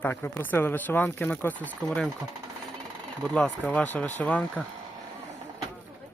Так, ви просили вишиванки на Косівському ринку. Будь ласка, ваша вишиванка.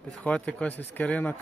Підходьте Косівський ринок.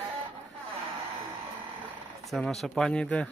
Це наша пані йде,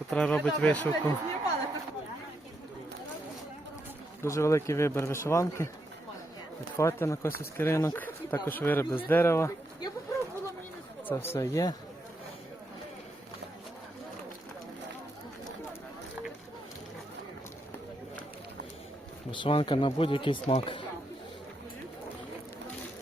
яка робить вишивку. Дуже великий вибір вишиванки. Підходьте на Косівський ринок. Також вироби з дерева. Це все є. Вишиванка на будь-який смак.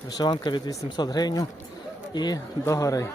Вишиванка від 800 гривень і до гори.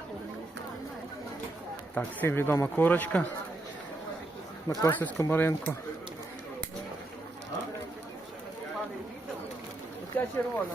Так, всім відома курочка на Косівському ринку. Ця червона.